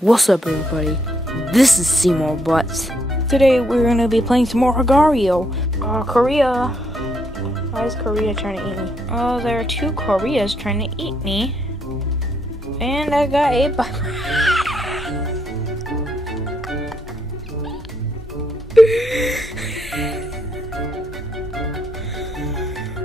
What's up, everybody? This is Seymour Butts. Today we're gonna be playing some more Agar.io. Uh, Korea. Why is Korea trying to eat me? Oh, there are two Koreas trying to eat me. And I got ate by.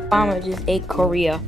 Obama just ate Korea.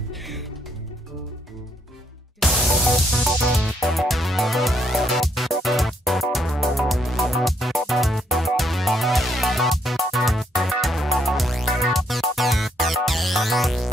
heart.